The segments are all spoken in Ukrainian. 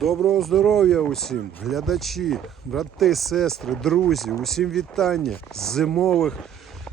Доброго здоров'я усім, глядачі, брати, сестри, друзі, усім вітання з зимових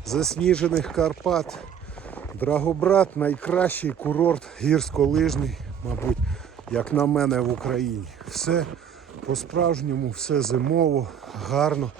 засніжених Карпат. Драгобрат найкращий курорт гірськолижний, мабуть, як на мене в Україні. Все по-справжньому, все зимово, гарно,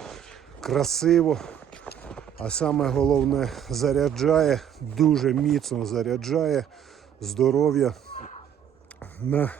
красиво. А саме головне заряджає, дуже міцно заряджає здоров'я на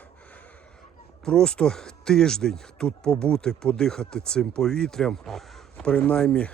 просто тиждень тут побути, подихати цим повітрям, принаймні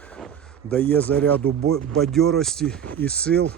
дає заряду бадьорості і сил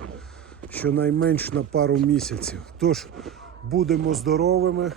щонайменш на пару місяців. Тож будемо здоровими,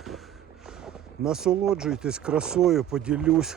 насолоджуйтесь красою, поділюсь.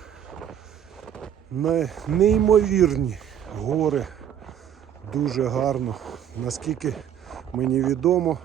Не- Неймовірні гори, дуже гарно. Наскільки мені відомо,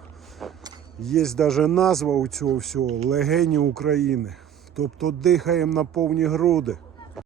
Є навіть назва у цього всього легені України. Тобто дихаємо на повні груди.